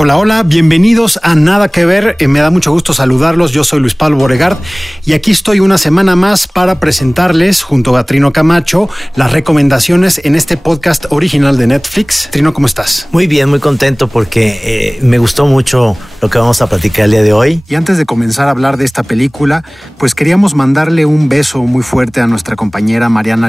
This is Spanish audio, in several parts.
Hola, hola, bienvenidos a Nada que Ver. Eh, me da mucho gusto saludarlos. Yo soy Luis Pablo Boregard y aquí estoy una semana más para presentarles, junto a Trino Camacho, las recomendaciones en este podcast original de Netflix. Trino, ¿cómo estás? Muy bien, muy contento porque eh, me gustó mucho lo que vamos a platicar el día de hoy. Y antes de comenzar a hablar de esta película, pues queríamos mandarle un beso muy fuerte a nuestra compañera Mariana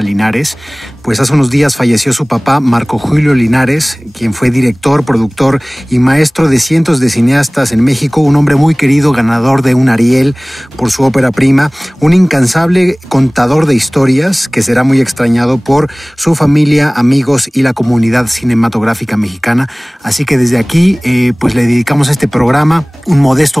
Linares. Pues hace unos días falleció su papá, Marco Julio Linares, quien fue director, productor y maestro de cientos de cineastas en México, un hombre muy querido, ganador de un Ariel por su ópera prima, un incansable contador de historias que será muy extrañado por su familia, amigos y la comunidad cinematográfica mexicana. Así que desde aquí, eh, pues le dedicamos este programa un modesto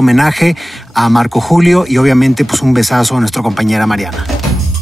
homenaje a Marco Julio y obviamente pues un besazo a nuestra compañera Mariana.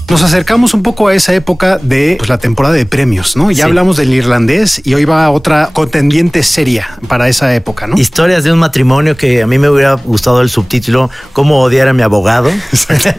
Nos acercamos un poco a esa época de pues, la temporada de premios, ¿no? Ya Sí. hablamos del irlandés y hoy va otra contendiente seria para esa época, ¿no? Historias de un matrimonio que a mí me hubiera gustado el subtítulo Cómo odiar a mi abogado.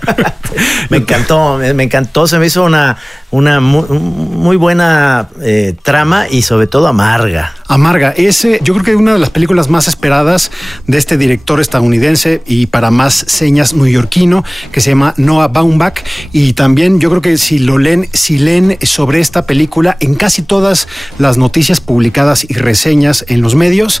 me encantó, me, encantó. Se me hizo una, una muy, muy buena eh, trama y sobre todo amarga. Amarga, ese yo creo que es una de las películas más esperadas de este director estadounidense y para más señas neoyorquino que se llama Noah Baumbach y también yo creo que si lo leen, si leen sobre esta película en casi todas las noticias publicadas y reseñas en los medios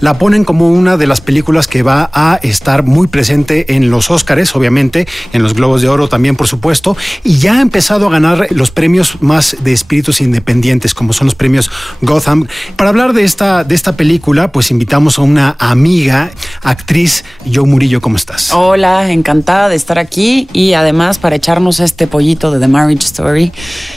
la ponen como una de las películas que va a estar muy presente en los Óscares, obviamente, en los Globos de Oro también por supuesto y ya ha empezado a ganar los premios más de espíritus independientes como son los premios Gotham. Para hablar de esta, de esta película, pues invitamos a una amiga, actriz, Joe Murillo, ¿cómo estás? Hola, encantada de estar aquí y además para echarnos este pollito de The Marriage Story.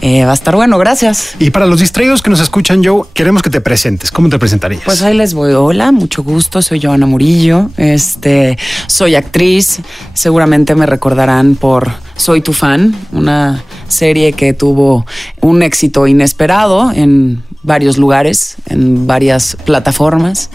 eh, va a estar bueno, gracias. Y para los distraídos que nos escuchan, Joe, queremos que te presentes. ¿Cómo te presentarías? Pues ahí les voy. Hola, mucho gusto. Soy Joana Murillo. Este, soy actriz. Seguramente me recordarán por Soy tu fan, una serie que tuvo un éxito inesperado en varios lugares, en varias plataformas.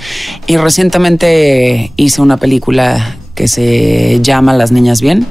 Y recientemente hice una película que se llama Las Niñas Bien.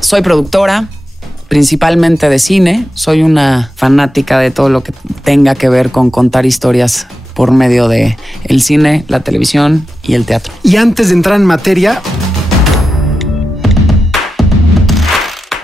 Soy productora, principalmente de cine. Soy una fanática de todo lo que tenga que ver con contar historias por medio de el cine, la televisión y el teatro. y antes de entrar en materia,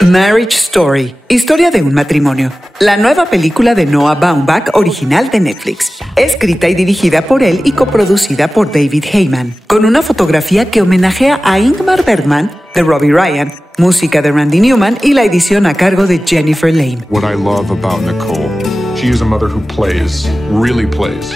Marriage Story, historia de un matrimonio. La nueva película de Noah Baumbach, original de Netflix. Escrita y dirigida por él y coproducida por David Heyman. Con una fotografía que homenajea a Ingmar Bergman, de Robbie Ryan, música de Randy Newman y la edición a cargo de Jennifer Lane. What I love about Nicole, she is a mother who plays, really plays.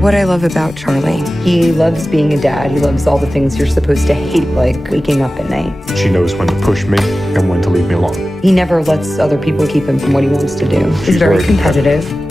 What I love about Charlie, he loves being a dad. He loves all the things you're supposed to hate, like waking up at night. She knows when to push me and when to leave me alone. He never lets other people keep him from what he wants to do. He's She's very very competitive.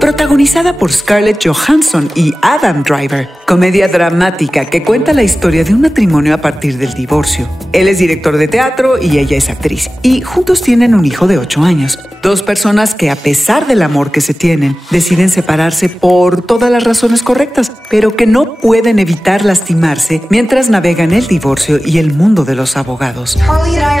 Protagonizada por Scarlett Johansson y Adam Driver, comedia dramática que cuenta la historia de un matrimonio a partir del divorcio. Él es director de teatro y ella es actriz, y juntos tienen un hijo de 8 años. Dos personas que a pesar del amor que se tienen, deciden separarse por todas las razones correctas, pero que no pueden evitar lastimarse mientras navegan el divorcio y el mundo de los abogados. Charlie and I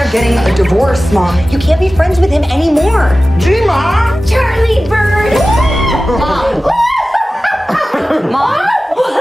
are getting a divorce, Mom. You can't be friends with him anymore. Charlie Bird! Mom! Mom?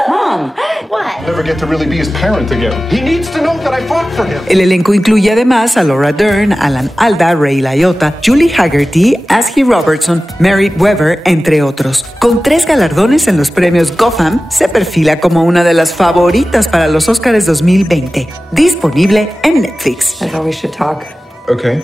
Mom! What? Never get to really be his parent again. He needs to know that I fought for him. El elenco incluye además a Laura Dern, Alan Alda, Ray Liotta, Julie Haggerty, Ashley Robertson, Merritt Weber, entre otros. Con tres galardones en los premios Gotham, se perfila como una de las favoritas para los Oscars 2020. Disponible en Netflix. I thought we should talk. Okay.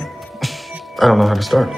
I don't know how to start.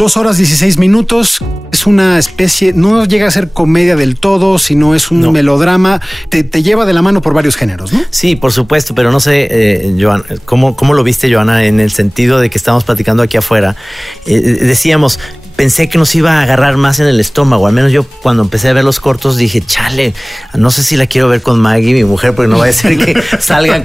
Dos horas 16 minutos. Es una especie, no llega a ser comedia del todo, sino es un No. melodrama. Te, te lleva de la mano por varios géneros, ¿no? Sí, por supuesto, pero no sé, eh, Joan, ¿cómo, ¿cómo lo viste, Joana, en el sentido de que estamos platicando aquí afuera? Eh, eh, decíamos, pensé que nos iba a agarrar más en el estómago. Al menos yo cuando empecé a ver los cortos dije, chale, no sé si la quiero ver con Maggie, mi mujer, porque no va a ser que salgan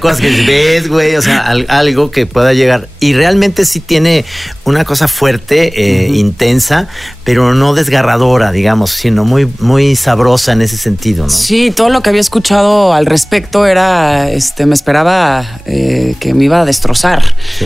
cosas que ves, güey, o sea, al- algo que pueda llegar. Y realmente sí tiene una cosa fuerte, eh, intensa, pero no desgarradora, digamos, sino muy, muy sabrosa en ese sentido, ¿no? Sí, todo lo que había escuchado al respecto era, este, me esperaba eh, que me iba a destrozar.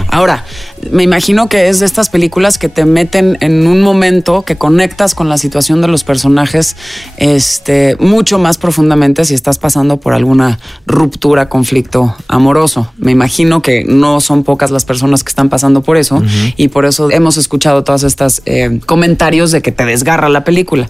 Ahora, me imagino que es de estas películas que te meten en un momento que conectas con la situación de los personajes, este, mucho más profundamente si estás pasando por alguna ruptura, conflicto amoroso. Me imagino que no son pocas las personas que están pasando por eso y por eso hemos escuchado todas estas eh, comentarios de que te desgarra la película.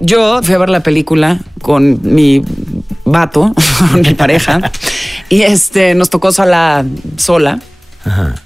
Yo fui a ver la película con mi vato, con mi pareja, y este nos tocó sala sola.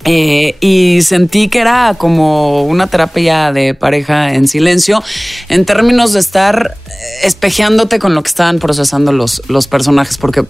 Eh, y sentí que era como una terapia de pareja en silencio, en términos de estar eh, espejeándote con lo que estaban procesando los, los personajes, porque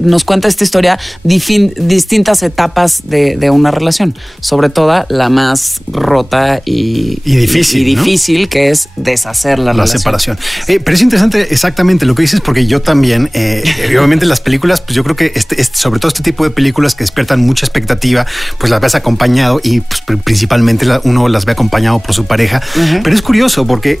nos cuenta esta historia difin- distintas etapas de, de una relación, sobre todo la más rota y, Y difícil, y ¿no? difícil que es deshacer la, la relación. separación. Eh, pero es interesante exactamente lo que dices porque yo también, eh, eh, obviamente las películas, pues yo creo que este, este- sobre todo este tipo de películas que despiertan mucha expectativa, pues las ves acompañado y pues, pr- principalmente uno las ve acompañado por su pareja. Pero es curioso porque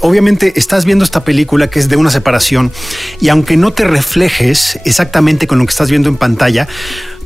obviamente estás viendo esta película que es de una separación y aunque no te reflejes exactamente con lo que estás viendo en pantalla,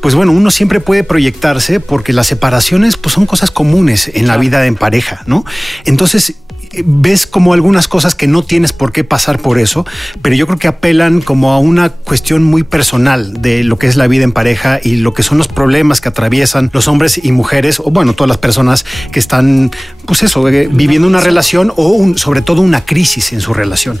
pues bueno, uno siempre puede proyectarse porque las separaciones pues son cosas comunes en la vida en pareja, ¿no? Entonces ves como algunas cosas que no tienes por qué pasar por eso, pero yo creo que apelan como a una cuestión muy personal de lo que es la vida en pareja y lo que son los problemas que atraviesan los hombres y mujeres, o bueno, todas las personas que están, pues eso, eh, viviendo una relación o un- sobre todo una crisis en su relación.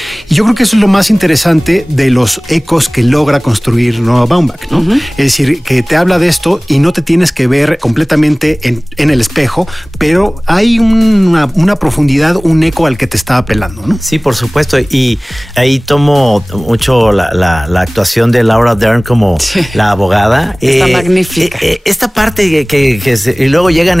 Y yo creo que eso es lo más interesante de los ecos que logra construir Noah Baumbach, ¿no? Es decir, que te habla de esto y no te tienes que ver completamente en, en el espejo, pero hay una, una profundidad, un eco al que te está apelando, ¿no? Sí, por supuesto. Y ahí tomo mucho la, la- la actuación de Laura Dern como la abogada. Está magnífica. eh, eh, esta parte que, que- que se- y luego llegan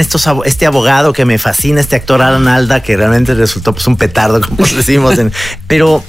estos este abogado que me fascina, este actor Alan Alda, que realmente resultó pues un petardo, como decimos. en- pero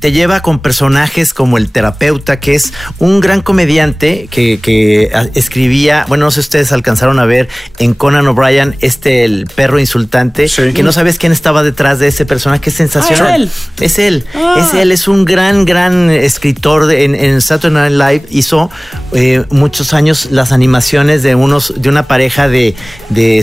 te lleva con personajes como el terapeuta, que es un gran comediante que, que ah, escribía, bueno, no sé si ustedes alcanzaron a ver en Conan O'Brien, este, el perro insultante, que no sabes quién estaba detrás de ese personaje, que es sensacional. Ah, es él. Es él, Ah. es él, es un gran, gran escritor de- en, en Saturday Night Live. Hizo eh, muchos años las animaciones de unos, de una pareja de, de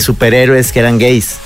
superhéroes que eran gays.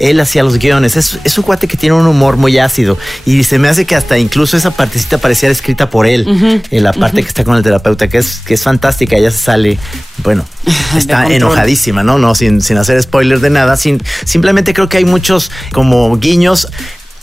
Él hacía los guiones. Es, es un cuate que tiene un humor muy ácido. Y se me hace que hasta incluso esa partecita pareciera escrita por él. En la parte que está con el terapeuta, que es, que es fantástica. Ella se sale, bueno, está enojadísima, ¿no? No, sin, sin hacer spoiler de nada. Sin, simplemente creo que hay muchos como guiños.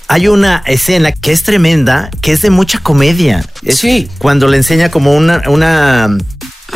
Hay una escena que es tremenda, que es de mucha comedia. Es Sí. Cuando le enseña como una, una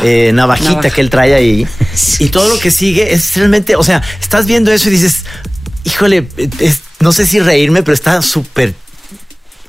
eh, navajita Navaja. que él trae ahí. Y todo lo que sigue es realmente, o sea, estás viendo eso y dices, híjole, no sé si reírme, pero está súper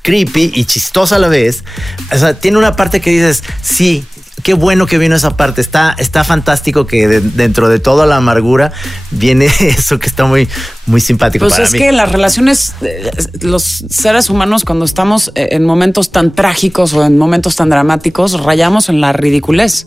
creepy y chistosa a la vez. O sea, tiene una parte que dices, sí, qué bueno que vino esa parte. Está, está fantástico que de- dentro de toda la amargura viene eso que está muy, muy simpático Pues para es mí. que las relaciones, eh, los seres humanos, cuando estamos eh, en momentos tan trágicos o en momentos tan dramáticos, rayamos en la ridiculez.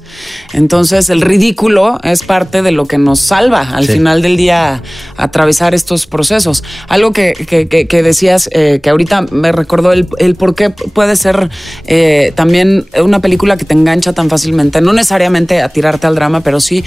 Entonces, el ridículo es parte de lo que nos salva al Sí. final del día atravesar estos procesos. Algo que, que- que- que decías, eh, que ahorita me recordó el, el por qué puede ser eh, también una película que te engancha tan fácilmente, no necesariamente a tirarte al drama, pero sí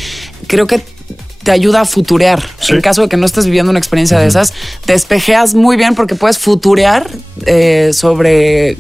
creo que te ayuda a futurear. En caso de que no estés viviendo una experiencia de esas, te espejeas muy bien porque puedes futurear eh, sobre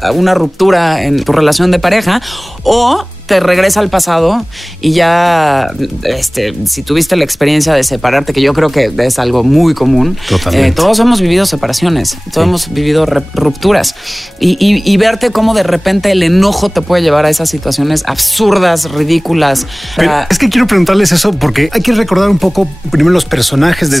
una ruptura en tu relación de pareja o te regresa al pasado y ya, este, si tuviste la experiencia de separarte, que yo creo que es algo muy común, eh, todos hemos vivido separaciones, todos hemos vivido rupturas. Y, y- y verte cómo de repente el enojo te puede llevar a esas situaciones absurdas, ridículas. Pero es que quiero preguntarles eso porque hay que recordar un poco primero los personajes de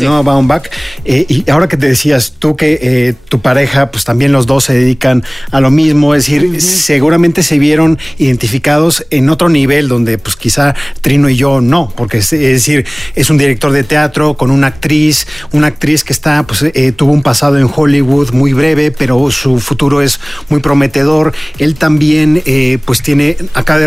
Noah Baumbach eh, y ahora que te decías tú que eh, tu pareja, pues también los dos se dedican a lo mismo, es decir, seguramente se vieron identificados en otro nivel donde pues quizá Trino y yo no, porque es, es decir, es un director de teatro con una actriz, una actriz que está, pues eh, tuvo un pasado en Hollywood muy breve, pero su futuro es muy prometedor. Él también, eh, pues tiene, acaba de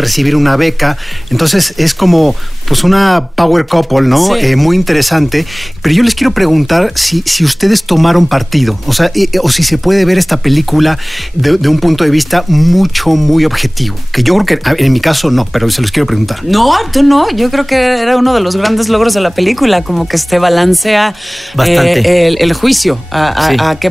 recibir una beca, entonces es como, pues una power couple, ¿no? Sí. Eh, muy interesante. Pero yo les quiero preguntar si, si ustedes tomaron partido, o sea, o si se puede ver esta película de, de un punto de vista mucho, muy objetivo. Que yo creo que en mi caso no, pero se los quiero preguntar. No, tú no. Yo creo que era uno de los grandes logros de la película, como que se balancea Bastante. eh, el, el juicio a, a- Sí. a qué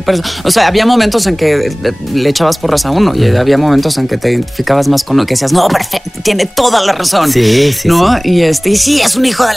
persona. O sea, había momentos en que eh, le echabas porras a uno y había momentos en que te identificabas más con uno, que decías, no, perfecto, tiene toda la razón. Sí, sí, ¿No? Y este, y sí, es un hijo de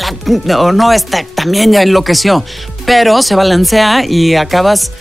la. O no, está, también ya enloqueció. Pero se balancea y acabas.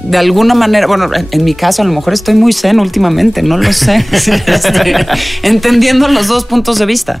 De alguna manera, bueno, en, en mi caso a lo mejor estoy muy zen últimamente, no lo sé, Este, entendiendo los dos puntos de vista.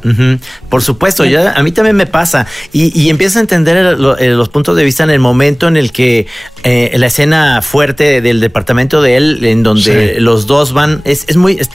Por supuesto, ya, a mí también me pasa. Y, y empiezas a entender el- eh, los puntos de vista en el momento en el que eh, la escena fuerte del departamento de él, en donde Sí. los dos van, es, es muy est-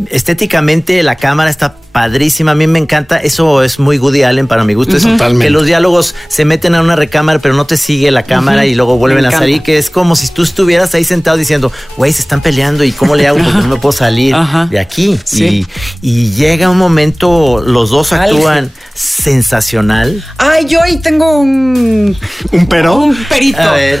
estéticamente la cámara está padrísima. A mí me encanta. Eso es muy Woody Allen para mi gusto. Es Totalmente. que los diálogos se meten a una recámara, pero no te sigue la cámara y luego vuelven a salir, que es como si tú estuvieras ahí sentado diciendo, güey, se están peleando y cómo le hago porque no me puedo salir Ajá. de aquí. Sí. Y, y llega un momento, los dos actúan sensacional. Ay, yo ahí tengo un. ¿Un pero? Un perito. A ver,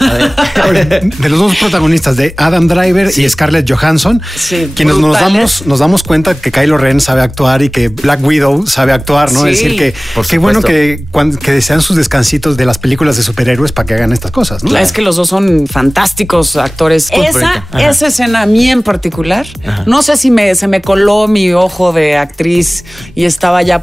a ver. de los dos protagonistas, de Adam Driver y Scarlett Johansson, Sí, quienes nos damos, nos damos cuenta que Kylo Ren sabe actuar y que Black Widow sabe actuar, ¿no? Sí. Es decir, que qué bueno que, desean sus descansitos de las películas de superhéroes para que hagan estas cosas, ¿no? Es que los dos son fantásticos actores. Esa, esa escena a mí en particular, no sé si me, se me coló mi ojo de actriz y estaba ya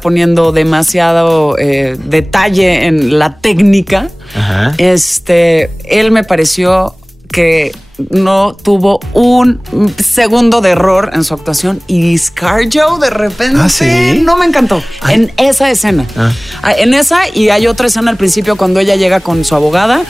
poniendo demasiado eh, detalle en la técnica. Ajá. Este, él me pareció que no tuvo un segundo de error en su actuación y ScarJo de repente ¿Ah, sí? no me encantó en esa escena. Ah. Ah, En esa y hay otra escena al principio cuando ella llega con su abogada,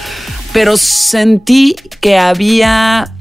pero sentí que había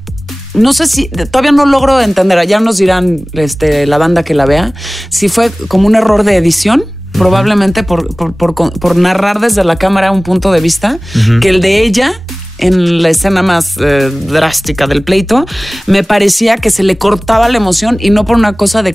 no sé si todavía no logro entender, ya nos dirán este, la banda que la vea, si fue como un error de edición. Probablemente por, por, por- por narrar desde la cámara un punto de vista que el de ella en la escena más eh, drástica del pleito, me parecía que se le cortaba la emoción y no por una cosa de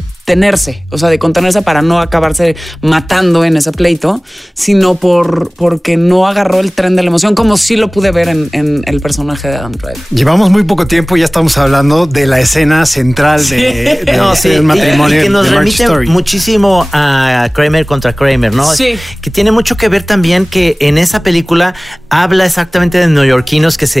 contenerse, o sea, de contenerse para no acabarse matando en ese pleito, sino por porque no agarró el tren de la emoción, como sí lo pude ver en, en el personaje de Adam Driver. Llevamos muy poco tiempo y ya estamos hablando de la escena central de, de- No, sí, del matrimonio y que nos remite Story. muchísimo a Kramer contra Kramer, ¿no? Sí. Que tiene mucho que ver también que en esa película habla exactamente de neoyorquinos que se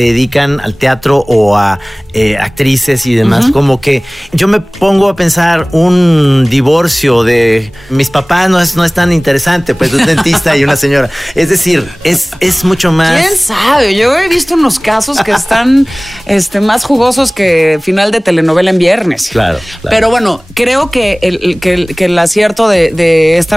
dedican al teatro o a eh, actrices y demás. Como que yo me pongo a pensar un divorcio de mis papás no es, no es tan interesante, pues un dentista y una señora. Es decir, es, es mucho más. ¿Quién sabe? Yo he visto unos casos que están este, más jugosos que final de telenovela en viernes. Claro, claro. Pero bueno, creo que el, el- que el, que el acierto de, de esta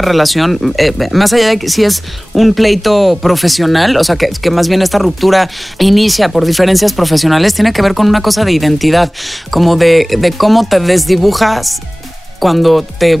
relación, eh, más allá de que si es un pleito profesional, o sea, que, que más bien esta ruptura inicia por diferencias profesionales, tiene que ver con una cosa de identidad, como de, de cómo te desdibujas cuando te eh,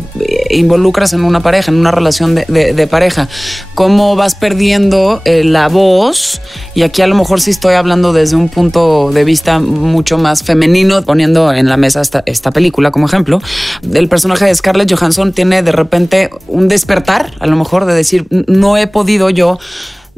involucras en una pareja, en una relación de, de- de pareja, cómo vas perdiendo eh, la voz, y aquí a lo mejor sí estoy hablando desde un punto de vista mucho más femenino, poniendo en la mesa esta, esta película como ejemplo, el personaje de Scarlett Johansson tiene de repente un despertar, a lo mejor de decir, "N- no he podido yo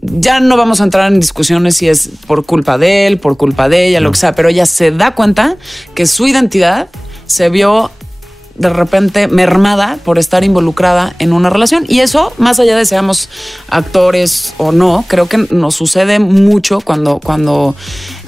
ya no vamos a entrar en discusiones si es por culpa de él, por culpa de ella, lo que sea, pero ella se da cuenta que su identidad se vio de repente mermada por estar involucrada en una relación. Y eso, más allá de seamos actores o no, creo que nos sucede mucho cuando, cuando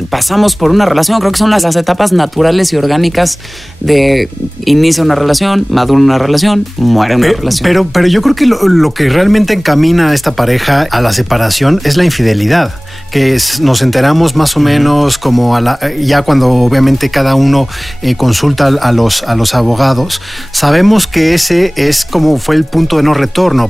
pasamos por una relación. Creo que son las, las etapas naturales y orgánicas de inicia una relación, madura una relación, muere una Pero, relación. pero, pero yo creo que lo, lo que realmente encamina a esta pareja a la separación es la infidelidad, que es- nos enteramos más o menos como a la- ya cuando obviamente cada uno eh, consulta a los, a los abogados, sabemos que ese es como fue el punto de no retorno,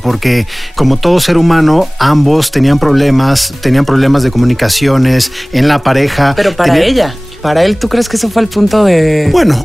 porque como todo ser humano, ambos tenían problemas, tenían problemas de comunicaciones en la pareja. Pero para tenía- ella, para él, ¿tú crees que eso fue el punto de... Bueno,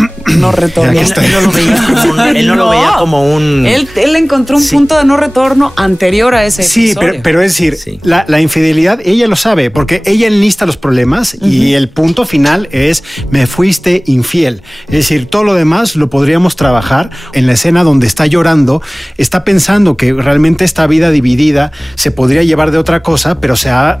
no retorno. Él, no lo veía como un, él no lo veía como un... Él, él encontró un Sí. punto de no retorno anterior a ese Sí, episodio. pero, pero es decir, Sí. la, la infidelidad, ella lo sabe, porque ella enlista los problemas y el punto final es, me fuiste infiel. Es decir, todo lo demás lo podríamos trabajar en la escena donde está llorando, está pensando que realmente esta vida dividida se podría llevar de otra cosa, pero se ha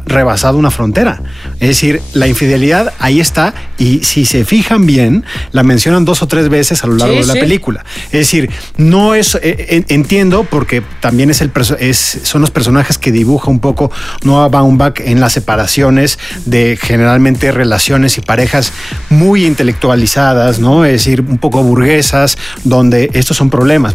rebasado una frontera. Es decir, la infidelidad ahí está y si se fijan bien, la mencionan dos o tres veces a lo largo Sí, de la sí. película. Es decir, no es, eh, en- entiendo porque también es el es, son los personajes que dibuja un poco Noah Baumbach en las separaciones de generalmente relaciones y parejas muy intelectualizadas, ¿no? Es decir, un poco burguesas, donde estos son problemas,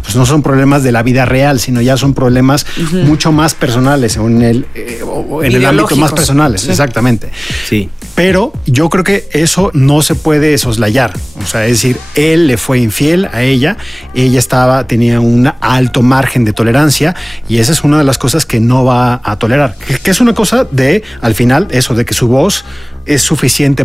pues no son problemas de la vida real, sino ya son problemas mucho más personales en el, eh, en el ámbito más personales, Sí. exactamente. Sí. Pero yo creo que eso no se puede soslayar. O sea, es decir, él le fue infiel a ella, ella estaba, tenía un alto margen de tolerancia y esa es una de las cosas que no va a tolerar. Que, es una cosa de, al final, eso de que su voz es suficiente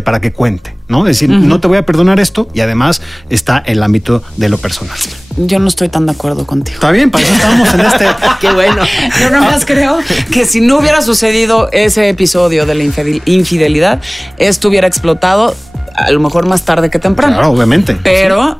para que cuente, ¿no? Es decir, no te voy a perdonar esto y además está en el ámbito de lo personal. Yo no estoy tan de acuerdo contigo. Está bien, para eso estamos en este. Qué bueno. Yo nada más creo que si no hubiera sucedido ese episodio de la infidel- infidelidad, esto hubiera explotado a lo mejor más tarde que temprano. Claro, obviamente. Pero,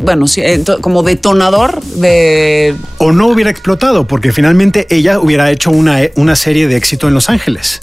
bueno, sí, como detonador de... o no hubiera explotado, porque finalmente ella hubiera hecho una, una serie de éxito en Los Ángeles.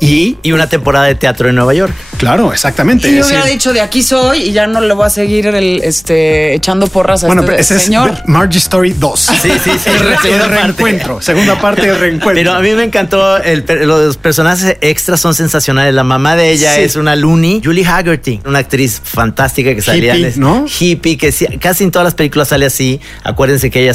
Y, Y una temporada de teatro en Nueva York. claro, exactamente. Y yo hubiera dicho de aquí soy y ya no le voy a seguir el, este, echando porras a bueno, este pero ese señor. es Margie Story 2. Sí, sí, sí, El, segunda el parte. reencuentro. Segunda parte del reencuentro. Pero a mí me encantó, el los personajes extras son sensacionales. La mamá de ella Sí. es una loony, Julie Haggerty, una actriz fantástica que salía Hippie, en ¿no? hippie, que casi en todas las películas sale así. Acuérdense que ella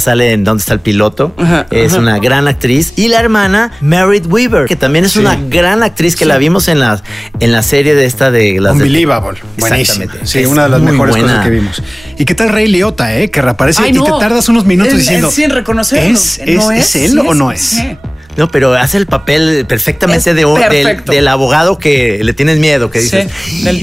sale en ¿Dónde está el piloto? Ajá, es ajá. una gran actriz. Y la hermana Merit Weaver, que también es Sí. una gran actriz que la vimos en la, en la serie de esta de las de- Unbelievable. Buenísima. Exactamente. Sí, Es una de las mejores buena. cosas que vimos. ¿Y qué tal Rey Liotta, eh? Que reaparece Ay, y no. te tardas unos minutos Es- diciendo. es sin reconocerlo. ¿Es, es, No es él sí o no es? sí. No, pero hace el papel perfectamente de del, del abogado que le tienes miedo, que Sí, dices. del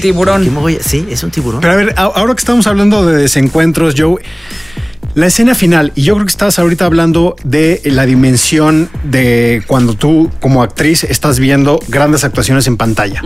tiburón. ¿qué me voy a-?" Sí, es un tiburón. Pero a ver, ahora que estamos hablando de desencuentros, Joe, la escena final, y yo creo que estás ahorita hablando de la dimensión de cuando tú como actriz estás viendo grandes actuaciones en pantalla.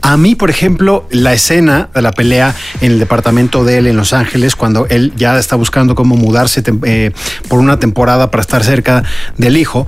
A mí, por ejemplo, la escena de la pelea en el departamento de él en Los Ángeles, cuando él ya está buscando cómo mudarse eh, por una temporada para estar cerca del hijo,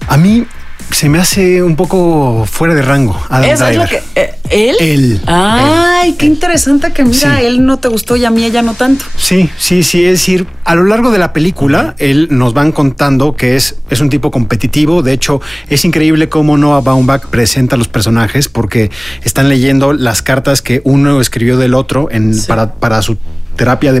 a mí se me hace un poco fuera de rango. Adam Eso es lo que... eh, ¿Él? Él. Ay, qué interesante que mira, Sí. él no te gustó y a mí ella no tanto. Sí, sí, sí. Es decir, a lo largo de la película, él nos van contando que es, es un tipo competitivo. De hecho, es increíble cómo Noah Baumbach presenta a los personajes porque están leyendo las cartas que uno escribió del otro en, Sí. para, para su terapia de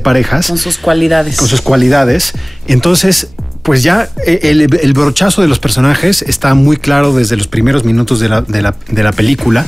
parejas Con sus cualidades. con sus cualidades. Entonces, pues ya eh, el, el brochazo de los personajes está muy claro desde los primeros minutos de la, de la, de la película.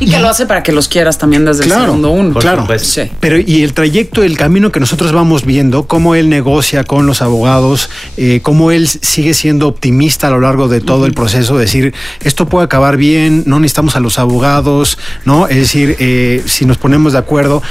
y que lo hace para que los quieras también desde el segundo uno. Claro. Sí. Pero y el trayecto, el camino que nosotros vamos viendo, cómo él negocia con los abogados, eh, cómo él sigue siendo optimista a lo largo de todo el proceso, decir, esto puede acabar bien, no necesitamos a los abogados, ¿no? Es decir, eh, si nos ponemos de acuerdo,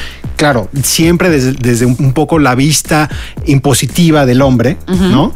claro, siempre desde, desde un poco la vista impositiva del hombre, ¿no?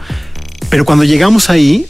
Pero cuando llegamos ahí,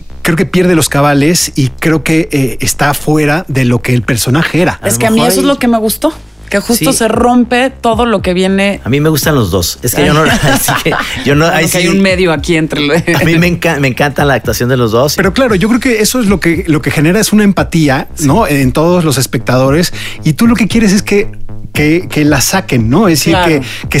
creo que pierde los cabales y creo que eh, está fuera de lo que el personaje era. Es que a mí eso es lo que me gustó. Que justo Sí. se rompe todo lo que viene. A mí me gustan los dos. Es que yo no. así que yo no. Ahí que hay un medio aquí entre lo- A mí me, enca- me encanta la actuación de los dos. Pero claro, yo creo que eso es lo que, lo que genera es una empatía, ¿no? En todos los espectadores. Y tú lo que quieres es que, que, que la saquen, ¿no? Es decir, Claro. que, que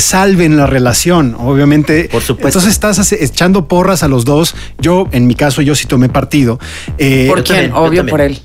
salven la relación, obviamente. Por supuesto. Entonces estás echando porras a los dos. Yo, en mi caso, yo sí tomé partido. Eh, ¿Por quién? Obvio por él.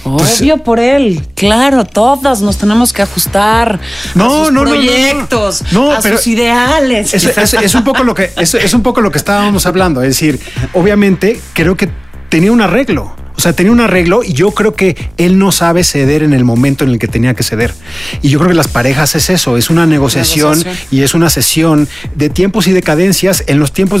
Pues, Obvio por él, claro, todas nos tenemos que ajustar No, a sus no, no, no, no. proyectos, No, a pero- sus ideales. Es, es- es un poco lo que es, es un poco lo que estábamos hablando. Es decir, obviamente creo que tenía un arreglo. O sea, tenía un arreglo y yo creo que él no sabe ceder en el momento en el que tenía que ceder. Y yo creo que las parejas es eso, es una negociación, Negociación. y es una sesión de tiempos y de cadencias en los tiempos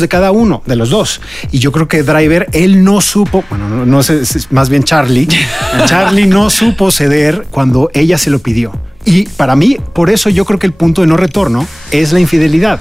de cada uno, de los dos. Y yo creo que Driver, él no supo, bueno, no, no sé, es más bien Charlie, Charlie no supo ceder cuando ella se lo pidió. Y para mí, por eso yo creo que el punto de no retorno es la infidelidad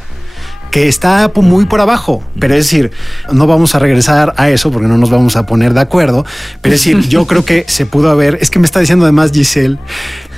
que está muy por abajo. Pero es decir, no vamos a regresar a eso porque no nos vamos a poner de acuerdo. Pero es decir, yo creo que se pudo haber. Es que me está diciendo además Giselle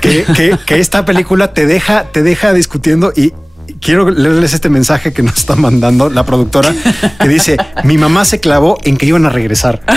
que, que, que esta película te deja, te deja discutiendo y, quiero leerles este mensaje que nos está mandando la productora que dice mi mamá se clavó en que iban a regresar.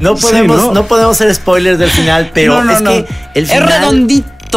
No Sí, podemos, ¿no? ¿no? podemos hacer spoilers del final, pero No, no, es no. que el Es final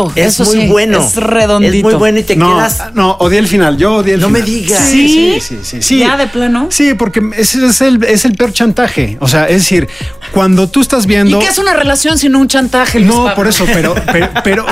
redondito. es eso muy sí, bueno. Es redondito. Es muy bueno y te no, quedas. no, odié el final. Yo odié el No final. me digas. Sí, sí, sí, sí, sí. Ya de plano. Sí, porque ese es el, es el peor chantaje. O sea, es decir, cuando tú estás ¿Y viendo. qué es una relación sino un chantaje? Luis No, Pablo? por eso, pero, pero, pero,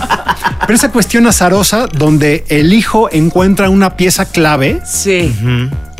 pero esa cuestión azarosa donde el hijo encuentra una pieza clave. Sí.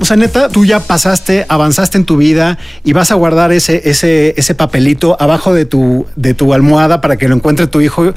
O sea, neta, tú ya pasaste, avanzaste en tu vida y vas a guardar ese, ese, ese papelito abajo de tu, de tu almohada para que lo encuentre tu hijo. O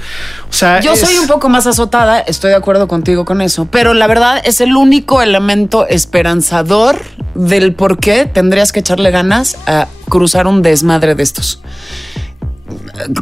sea, Yo es- soy un poco más azotada, estoy de acuerdo contigo con eso, pero la verdad es el único elemento esperanzador del por qué tendrías que echarle ganas a cruzar un desmadre de estos.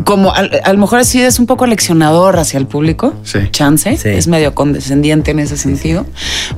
Como a, a lo mejor así es un poco leccionador hacia el público, Sí. chance, Sí. es medio condescendiente en ese sentido,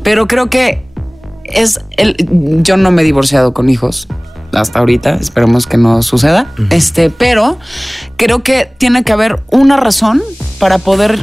pero creo que es el. Yo no me he divorciado con hijos hasta ahorita, esperemos que no suceda. Este, pero creo que tiene que haber una razón para poder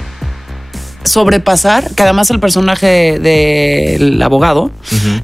sobrepasar, que además el personaje del abogado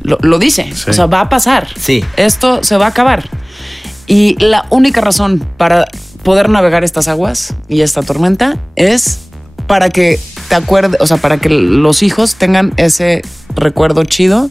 lo, lo dice, o sea, va a pasar. Sí. Esto se va a acabar. Y la única razón para poder navegar estas aguas y esta tormenta es para que te acuerdes, o sea, para que los hijos tengan ese recuerdo chido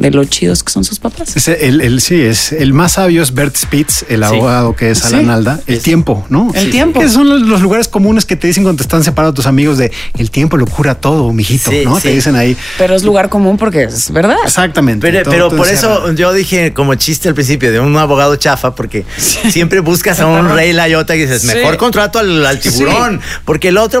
de lo chidos que son sus papás. Es el, el- sí, es el más sabio es Bert Spitz, el Sí. abogado que es Sí. Alan Alda. El tiempo, ¿no? El tiempo. Que son los, los lugares comunes que te dicen cuando te están separados tus amigos de el tiempo lo cura todo, mijito, Sí, ¿no? sí. Te dicen ahí. Pero es lugar común porque es verdad. Exactamente. Pero, todo- pero todo por eso yo dije como chiste al principio de un abogado chafa, porque siempre buscas a un rey layota y dices, Sí. mejor contrato al, al tiburón, porque el otro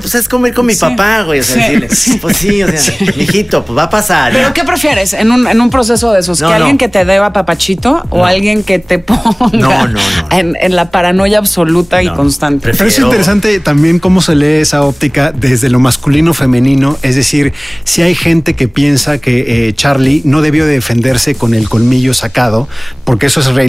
pues es comer con mi Sí. papá, güey. O sea, Sí. decirle, pues sí, o sea, mijito, pues va a pasar. Pero ¿qué prefieres en un, en un proceso de esos? No, ¿Que no. alguien que te deba papachito o alguien que te ponga No, no, no. En, en la paranoia absoluta y constante? prefiero- Pero es interesante también cómo se lee esa óptica desde lo masculino femenino. Es decir, si hay gente que piensa que eh, Charlie no debió de defenderse con el colmillo sacado, porque eso es Rey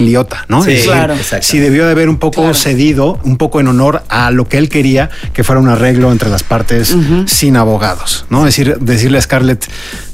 Liotta, ¿no? Sí, Es decir, claro. Si debió de haber un poco Claro. cedido, un poco en honor a lo que él quería, que fuera un arreglo entre las partes sin abogados, ¿no? Es decir, decirle a Scarlett,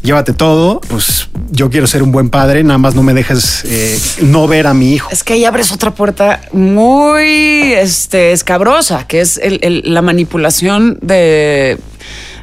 llévate todo, pues yo quiero ser un buen padre, nada más no me dejes eh, no ver a mi hijo. Es que ahí abres otra puerta muy este, escabrosa, que es la manipulación de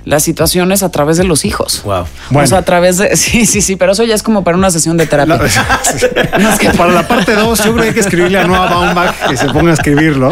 las situaciones a través de los hijos. Wow. Bueno. O sea, a través de... Sí, sí, sí, pero eso ya es como para una sesión de terapia. Más que para la parte 2, yo creo que hay que escribirle a Noah Baumbach que se ponga a escribirlo.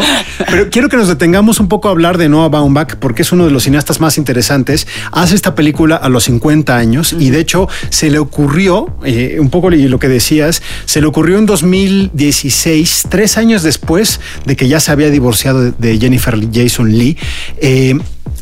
Pero quiero que nos detengamos un poco a hablar de Noah Baumbach porque es uno de los cineastas más interesantes. Hace esta película a los 50 años y de hecho se le ocurrió, eh, un poco lo que decías, se le ocurrió en 2016, tres años después de que ya se había divorciado de, de Jennifer Jason Lee. Eh,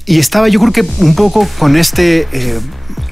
y estaba yo creo que un poco con este... eh,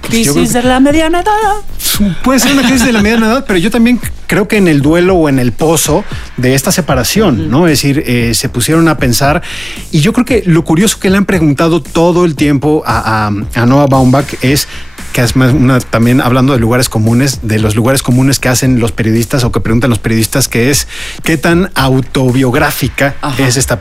pues, Crisis que- de la mediana edad. Puede ser una crisis de la mediana edad, pero yo también creo que en el duelo o en el pozo de esta separación, ¿no? Es decir, eh, se pusieron a pensar y yo creo que lo curioso que le han preguntado todo el tiempo a, a, a Noah Baumbach es que es más una, también hablando de lugares comunes, de los lugares comunes que hacen los periodistas o que preguntan los periodistas, que es qué tan autobiográfica Ajá. es esta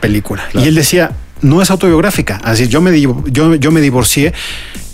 película. Y él decía, no es autobiográfica. Así yo me, yo, yo me divorcié.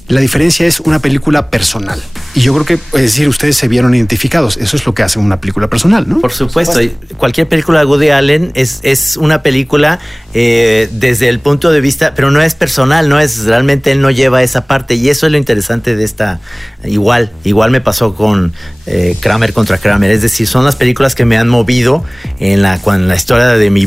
La diferencia es una película personal. Y yo creo que, es decir, ustedes se vieron identificados. Eso es lo que hace una película personal, ¿no? Por supuesto, cualquier película de Woody Allen es, es una película eh, desde el punto de vista, pero no es personal, no es realmente él no lleva esa parte y eso es lo interesante de esta. Igual, igual me pasó con eh, Kramer contra Kramer, es decir, son las películas que me han movido en la, en la historia de mi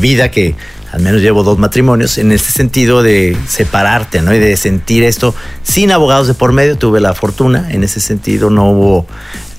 vida que al menos llevo dos matrimonios, en ese sentido de separarte, ¿no? Y de sentir esto sin abogados de por medio. Tuve la fortuna, en ese sentido no hubo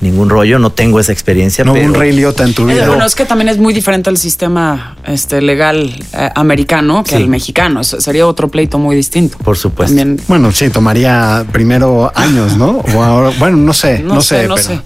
ningún rollo, no tengo esa experiencia. No pero un Rey Liotta en tu vida. bueno, es que también es muy diferente el sistema este, legal eh, americano que Sí. el mexicano. Eso sería otro pleito muy distinto. Por supuesto. También, Bueno, sí, tomaría primero años, ¿no? O ahora, bueno, no sé, no, no, sé, sé, no pero sé.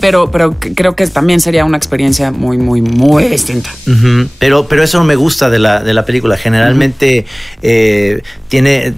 Pero, pero creo que también sería una experiencia muy, muy, muy distinta. Ujú, Pero, pero eso no me gusta de la, de la película. Generalmente eh, tiene,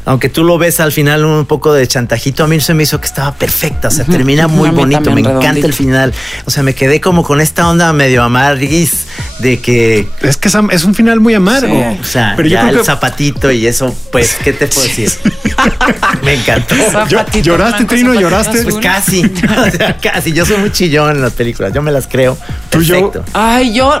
aunque tú lo ves al final un poco de chantajito, a mí se me hizo que estaba perfecta, o sea, termina muy bonito, me encanta el final, o sea, me quedé como con esta onda medio amarguis de que, Es que es un final muy amargo. o sea, Pero yo ya creo el que zapatito y eso, pues, ¿qué te puedo decir? me encantó. Zapatito ¿Lloraste, blanco, Trino? zapatito ¿Lloraste? Pues casi, o sea, casi. Yo soy muy chillón en las películas, yo me las creo. Tú, yo- Perfecto. Ay, yo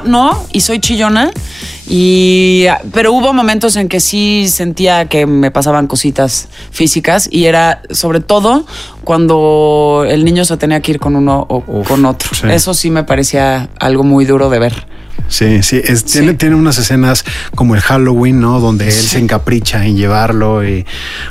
no, y soy chillona. Y, pero hubo momentos en que sí sentía que me pasaban cositas físicas y era sobre todo cuando el niño se tenía que ir con uno o Uf, con otro. sí. Eso sí me parecía algo muy duro de ver. Sí, sí, es- Tiene, tiene unas escenas como el Halloween, ¿no? Donde él se encapricha en llevarlo y,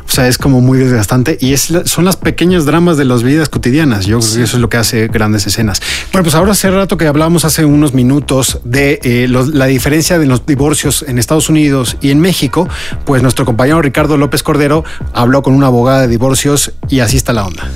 o sea, es como muy desgastante y es, son las pequeñas dramas de las vidas cotidianas. Yo creo que eso es lo que hace grandes escenas. Bueno, pues ahora hace rato que hablábamos hace unos minutos de eh, los- la diferencia de los divorcios en Estados Unidos y en México, pues nuestro compañero Ricardo López Cordero habló con una abogada de divorcios y así está la onda.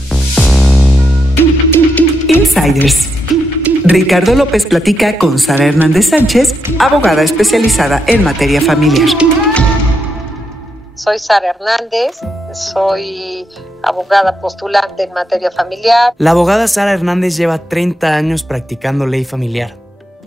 Insiders. Ricardo López platica con Sara Hernández Sánchez, abogada especializada en materia familiar. Soy Sara Hernández, soy abogada postulante en materia familiar. La abogada Sara Hernández lleva 30 años practicando ley familiar.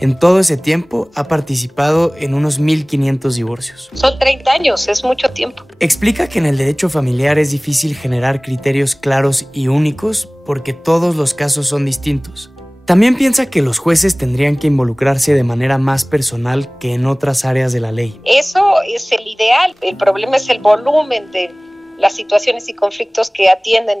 En todo ese tiempo ha participado en unos 1.500 divorcios. Son 30 años, es mucho tiempo. Explica que en el derecho familiar es difícil generar criterios claros y únicos porque todos los casos son distintos. También piensa que los jueces tendrían que involucrarse de manera más personal que en otras áreas de la ley. Eso es el ideal. El problema es el volumen de las situaciones y conflictos que atienden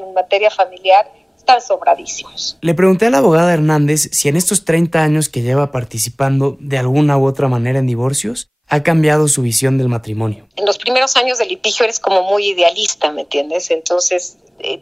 en materia familiar. Están sobradísimos. Le pregunté a la abogada Hernández si en estos 30 años que lleva participando de alguna u otra manera en divorcios, ha cambiado su visión del matrimonio. En los primeros años del litigio eres como muy idealista, ¿me entiendes? Entonces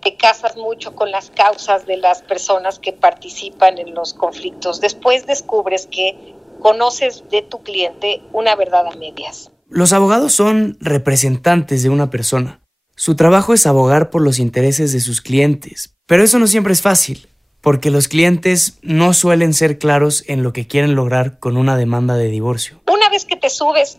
te casas mucho con las causas de las personas que participan en los conflictos. Después descubres que conoces de tu cliente una verdad a medias. Los abogados son representantes de una persona. Su trabajo es abogar por los intereses de sus clientes, pero eso no siempre es fácil, porque los clientes no suelen ser claros en lo que quieren lograr con una demanda de divorcio. Una vez que te subes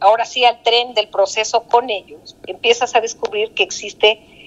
ahora sí al tren del proceso con ellos, empiezas a descubrir que existe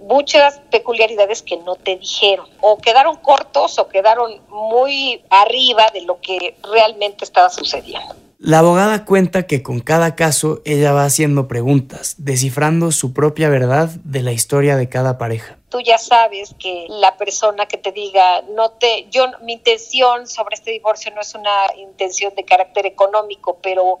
muchas peculiaridades que no te dijeron o quedaron cortos o quedaron muy arriba de lo que realmente estaba sucediendo. La abogada cuenta que con cada caso ella va haciendo preguntas, descifrando su propia verdad de la historia de cada pareja. Tú ya sabes que la persona que te diga, no te, yo, mi intención sobre este divorcio no es una intención de carácter económico, pero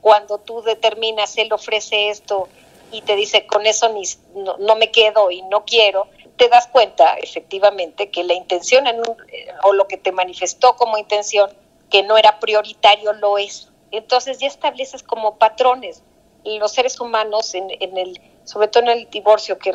cuando tú determinas, él ofrece esto y te dice, con eso ni, no, no me quedo y no quiero, te das cuenta efectivamente que la intención en un- o lo que te manifestó como intención que no era prioritario lo es. Entonces ya estableces como patrones. Los seres humanos, en, en el, sobre todo en el divorcio, que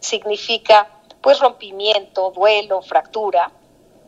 significa pues rompimiento, duelo, fractura,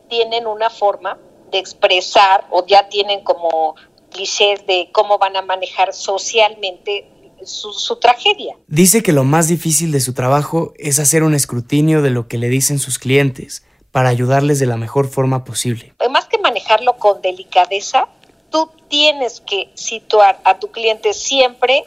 tienen una forma de expresar o ya tienen como clichés de cómo van a manejar socialmente su, su tragedia. Dice que lo más difícil de su trabajo es hacer un escrutinio de lo que le dicen sus clientes para ayudarles de la mejor forma posible. Más que manejarlo con delicadeza, tú tienes que situar a tu cliente siempre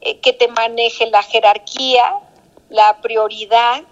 eh, que te maneje la jerarquía, la prioridad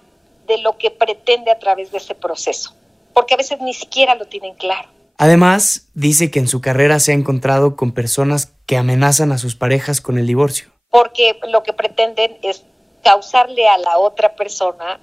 de lo que pretende a través de ese proceso, porque a veces ni siquiera lo tienen claro. Además, dice que en su carrera se ha encontrado con personas que amenazan a sus parejas con el divorcio. porque lo que pretenden es causarle a la otra persona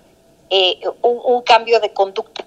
eh, un, un cambio de conducta,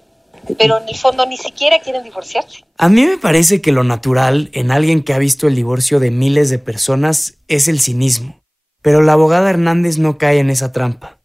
pero en el fondo ni siquiera quieren divorciarse. A mí me parece que lo natural en alguien que ha visto el divorcio de miles de personas es el cinismo, pero la abogada Hernández no cae en esa trampa.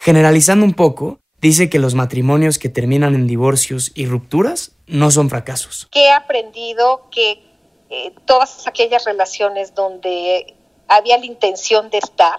Generalizando un poco, dice que los matrimonios que terminan en divorcios y rupturas no son fracasos. Que he aprendido que eh, todas aquellas relaciones donde había la intención de estar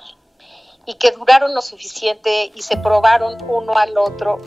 y que duraron lo suficiente y se probaron uno al otro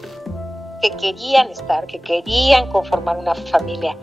que querían estar, que querían conformar una familia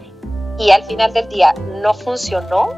y al final del día no funcionó,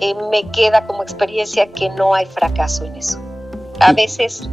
eh, me queda como experiencia que no hay fracaso en eso. A veces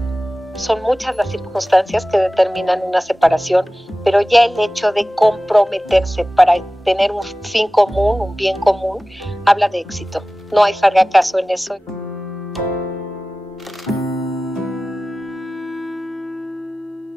son muchas las circunstancias que determinan una separación, pero ya el hecho de comprometerse para tener un fin común, un bien común, habla de éxito. No hay fracaso en eso.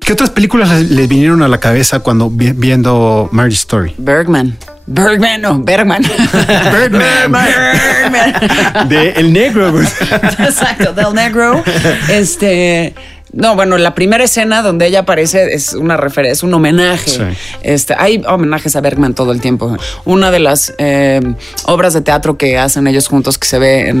¿Qué otras películas les vinieron a la cabeza cuando viendo Marriage Story? Bergman. Bergman, no, Bergman. Bergman. Bergman. De El Negro. Exacto, del Negro. Este. No, bueno, la primera escena donde ella aparece es una referencia, es un homenaje. Sí. Este, hay homenajes a Bergman todo el tiempo. Una de las eh, obras de teatro que hacen ellos juntos, que se ve en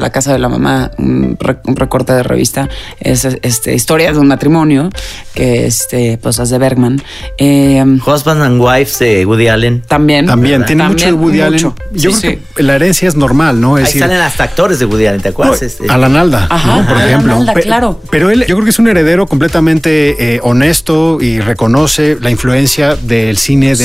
la casa de la mamá, un, re- un recorte de revista, es este, historia de un matrimonio que este, pues es de Bergman. Eh, Husband and Wives de Woody Allen. también. También, tiene mucho de Woody mucho. Allen. Yo Sí, creo sí. que la herencia es normal, ¿no? Es Ahí decir, salen hasta actores de Woody Allen, ¿te acuerdas? Este- Alan Alda, Ajá, ¿no? por Alan ejemplo. Alda, claro. Pero él, yo creo que es un heredero completamente eh, honesto y reconoce la influencia del cine de,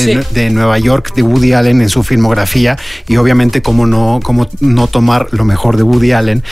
Sí. de Nueva York de Woody Allen en su filmografía y obviamente cómo no, cómo no tomar lo mejor de Woody Allen.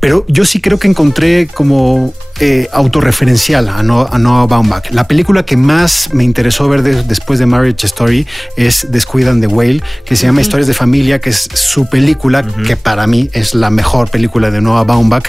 Pero yo sí creo que encontré como eh, autorreferencial a, no, a Noah Baumbach. La película que más me interesó ver de- después de Marriage Story es Descuid and the Whale, que se llama Historias de Familia, que es su película, que para mí es la mejor película de Noah Baumbach,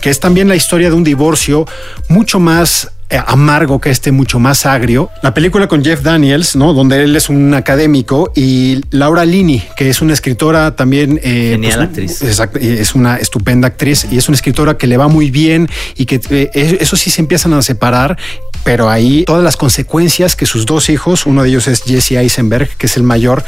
que es también la historia de un divorcio mucho más amargo que este, mucho más agrio. La película con Jeff Daniels, ¿no? Donde él es un académico y Laura Linney, que es una escritora también... eh, Genial actriz. Exacto, es una estupenda actriz y es una escritora que le va muy bien y que eh, eso sí se empiezan a separar, pero ahí todas las consecuencias que sus dos hijos, uno de ellos es Jesse Eisenberg, que es el mayor,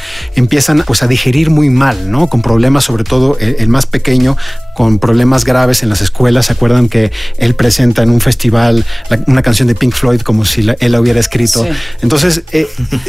empiezan pues a digerir muy mal, ¿no? Con problemas, sobre todo el, el más pequeño, con problemas graves en las escuelas. ¿Se acuerdan que él presenta en un festival la- una canción de Pink Floyd como si la- él la hubiera escrito? Sí. Entonces, eh,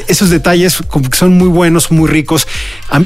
esos detalles son muy buenos, muy ricos.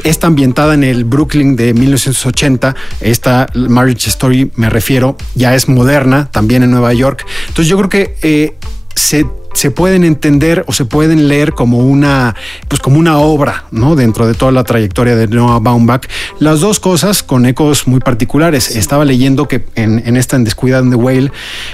Está ambientada en el Brooklyn de 1980. Esta Marriage Story, me refiero, ya es moderna, también en Nueva York. Entonces, yo creo que eh, se se pueden entender o se pueden leer como una, pues como una obra, ¿no? Dentro de toda la trayectoria de Noah Baumbach. Las dos cosas con ecos muy particulares. Estaba leyendo que en, esta en the Whale,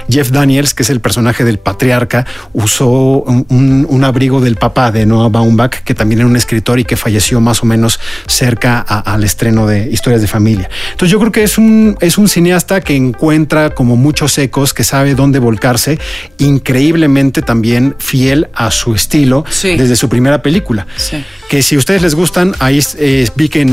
Jeff Daniels, que es el personaje del patriarca, usó un, abrigo del papá de Noah Baumbach, que también era un escritor y que falleció más o menos cerca al estreno de Historias de Familia. Entonces yo creo que es un, es un cineasta que encuentra como muchos ecos, que sabe dónde volcarse, increíblemente también fiel a su estilo Sí. desde su primera película. Sí. Que si ustedes les gustan, ahí eh, vi que en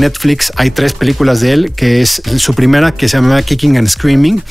Netflix hay tres películas de él, que es su primera que se llama Kicking and Screaming,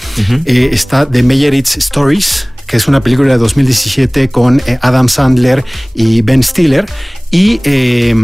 Eh, está The Meyerowitz Stories, que es una película de 2017 con eh, Adam Sandler y Ben Stiller. Y eh,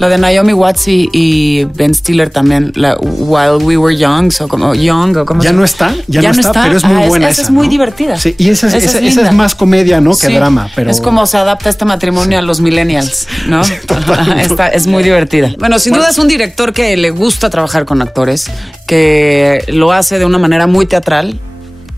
La de Naomi Watts y, y Ben Stiller también, la While We Were Young, o como Young, o como ya se- no está, ya, no, está, pero es muy Ah, buena. Esa, esa, es muy ¿no? divertida. Sí, y esa es, esa- esa es más comedia, ¿no? Que Sí, drama, pero es como se adapta este matrimonio a los millennials, ¿no? Ajá, Está- es muy divertida. Bueno, sin duda es un director que le gusta trabajar con actores, que lo hace de una manera muy teatral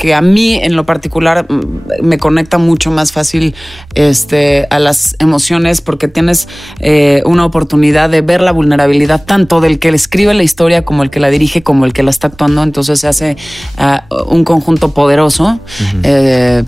que a mí en lo particular me conecta mucho más fácil este, a las emociones porque tienes eh, una oportunidad de ver la vulnerabilidad tanto del que le escribe la historia como el que la dirige como el que la está actuando entonces se hace ah, un conjunto poderoso Eh,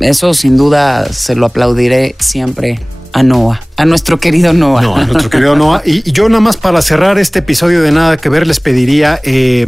eso sin duda se lo aplaudiré siempre a Noah, a nuestro querido Noah. a nuestro querido Noah. Y, y yo nada más para cerrar este episodio de Nada que Ver les pediría, eh,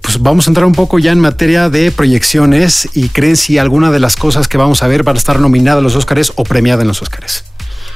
pues vamos a entrar un poco ya en materia de proyecciones y creen si alguna de las cosas que vamos a ver van a estar nominada a los Óscares o premiada en los Óscares.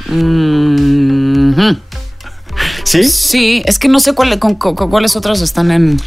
Mhm. ¿Sí? Sí, es que no sé cuál- con- con- con cuáles otras están en,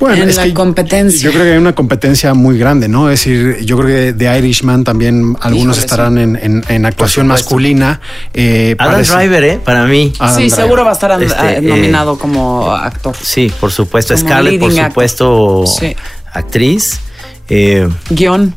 Bueno, en es la que competencia. Yo creo que hay una competencia muy grande, ¿no? Es decir, yo creo que de Irishman también algunos Híjole, estarán en, en- en actuación masculina. eh, Adam parece- Driver, ¿eh? Para mí. Adam sí, Driver. seguro va a estar Este, ah, eh, nominado como actor. Sí, por supuesto. Como Scarlett, por supuesto, Sí. actriz. Eh, Guión.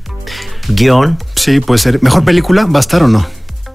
guion. Sí, puede ser. ¿Mejor película va a estar o no?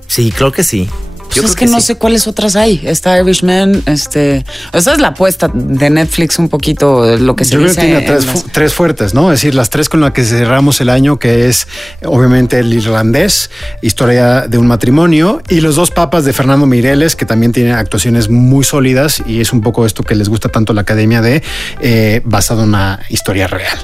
Sí, creo que sí. Pues Yo es creo que, no sí. sé cuáles otras hay. Está Irishman, este. Esa es la apuesta de Netflix, un poquito lo que se Yo creo dice. que tiene en tres, las- tres fuertes, ¿no? Es decir, las tres con las que cerramos el año, que es obviamente el irlandés, historia de un matrimonio, y los dos papas de Fernando Mireles, que también tiene actuaciones muy sólidas, y es un poco esto que les gusta tanto la academia de eh, basado en una historia real.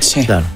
Sí. Claro.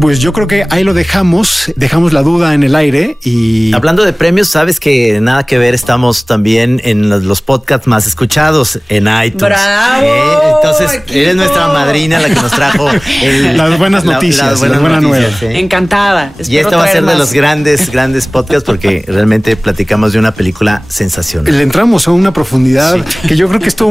Pues yo creo que ahí lo dejamos, dejamos la duda en el aire y... Hablando de premios, sabes que nada que ver, estamos también en los, podcasts más escuchados en iTunes. ¡Bravo, Eh, Entonces, equipo! eres nuestra madrina, la que nos trajo el- Las buenas la- noticias, las buenas nuevas. ¿eh? Encantada. Y este va a ser de los grandes, grandes podcasts porque realmente platicamos de una película sensacional. Le entramos a una profundidad que yo creo que estuvo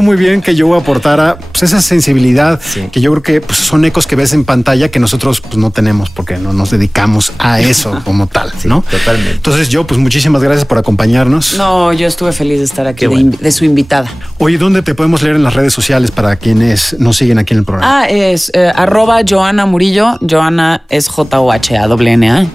muy bien que yo aportara pues, esa sensibilidad que yo creo que pues, son ecos que ves en pantalla que nosotros pues, no tenemos porque no nos dedicamos a eso como tal, ¿no? Totalmente. Entonces yo pues muchísimas gracias por acompañarnos. No, yo estuve feliz de estar aquí, de, bueno. invi- de su invitada. Oye, ¿dónde te podemos leer en las redes sociales para quienes nos siguen aquí en el programa? Ah, es eh, arroba Joana Murillo. Joana es J-O-H-A-N-A.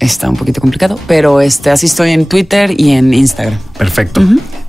Está un poquito complicado, pero este, así estoy en Twitter y en Instagram. Perfecto.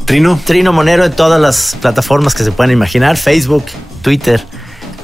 Trino. Trino Monero en todas las plataformas que se puedan imaginar: Facebook, Twitter,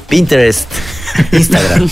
Pinterest, Instagram.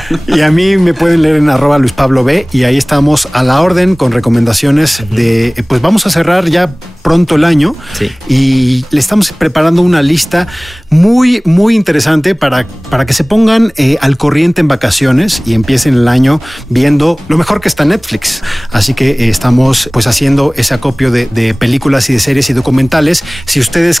Y a mí me pueden leer en arroba Luis Pablo B y ahí estamos a la orden con recomendaciones de, pues vamos a cerrar ya pronto el año Sí. y le estamos preparando una lista muy, muy interesante para, para que se pongan eh, al corriente en vacaciones y empiecen el año viendo lo mejor que está Netflix. Así que eh, estamos pues haciendo ese acopio de, de películas y de series y documentales. Si ustedes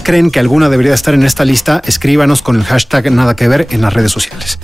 creen que alguna debería estar en esta lista, escríbanos con el hashtag nada que ver en las redes sociales.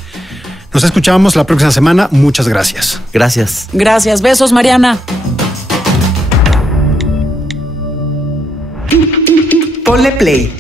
Nos escuchamos la próxima semana. Muchas gracias. Gracias. Gracias. Besos, Mariana. Ponle.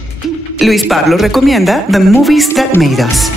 Luis Pablo recomienda The Movies That Made Us.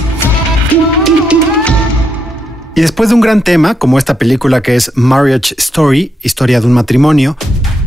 Y después de un gran tema, como esta película que es Marriage Story, historia de un matrimonio,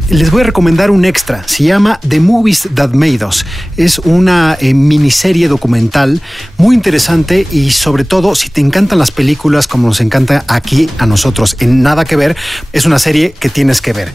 les voy a recomendar un extra. Se llama The Movies That Made Us. Es una eh, miniserie documental muy interesante y sobre todo si te encantan las películas como nos encanta aquí a nosotros en Nada que ver, es una serie que tienes que ver.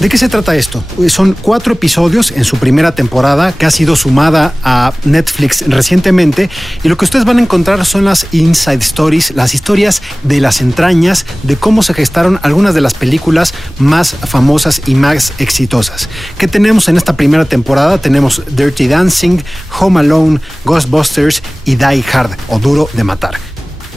¿De qué se trata esto? Eh, Son cuatro episodios en su primera temporada que ha sido sumada a Netflix recientemente y lo que ustedes van a encontrar son las inside stories, las historias de las entrañas de cómo se gestaron algunas de las películas más famosas y más exitosas. ¿Qué tenemos en esta primera temporada? Tenemos Dirty Dancing, Home Alone, Ghostbusters y Die Hard o Duro de Matar.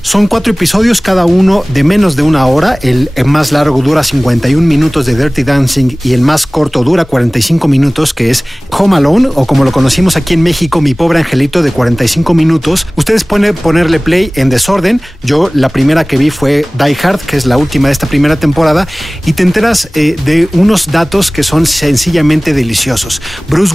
Son cuatro episodios, cada uno de menos de una hora. El más largo dura 51 minutos de Dirty Dancing y el más corto dura 45 minutos, que es Home Alone, o como lo conocimos aquí en México, Mi Pobre Angelito, de 45 minutos. Ustedes pueden ponerle play en desorden. Yo la primera que vi fue Die Hard, que es la última de esta primera temporada, y te enteras eh, de unos datos que son sencillamente deliciosos. Bruce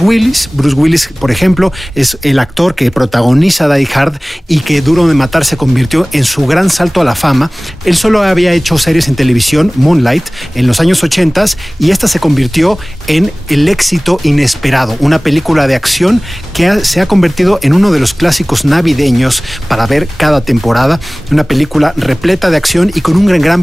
Willis, Bruce Willis, por ejemplo, es el actor que protagoniza Die Hard y que Duro de Matar se convirtió en su gran salto a la fama. Él solo había hecho series en televisión, Moonlight, en los años 80 y esta se convirtió en el éxito inesperado, una película de acción que se ha convertido en uno de los clásicos navideños para ver cada temporada, una película repleta de acción y con un gran, gran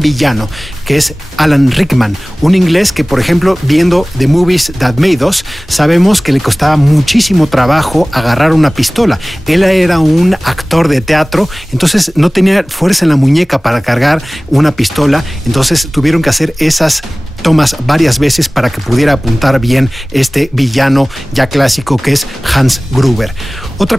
villano, que es Alan Rickman, un inglés que, por ejemplo, viendo The Movies That Made Us, sabemos que le costaba muchísimo trabajo agarrar una pistola. Él era un actor de teatro, entonces no tenía fuerza en la muñeca para cargar una pistola, entonces tuvieron que hacer esas tomas varias veces para que pudiera apuntar bien este villano ya clásico que es Hans Gruber. Otra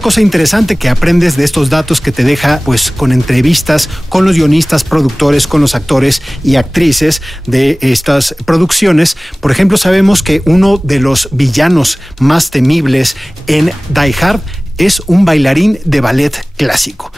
cosa interesante que aprendes de estos datos que te deja pues con entrevistas con los guionistas, productores, con los actores y actrices de estas producciones. Por ejemplo, sabemos que uno de los villanos más temibles en Die Hard es un bailarín de ballet clásico.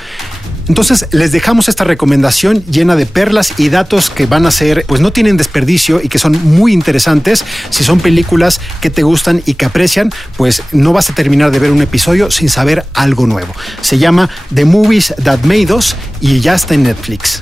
Entonces les dejamos esta recomendación llena de perlas y datos que van a ser, pues no tienen desperdicio y que son muy interesantes. Si son películas que te gustan y que aprecian, pues no vas a terminar de ver un episodio sin saber algo nuevo. Se llama The Movies That Made Us y ya está en Netflix.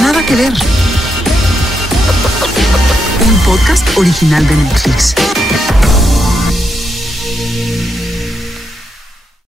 Nada que ver. Un podcast original de Netflix.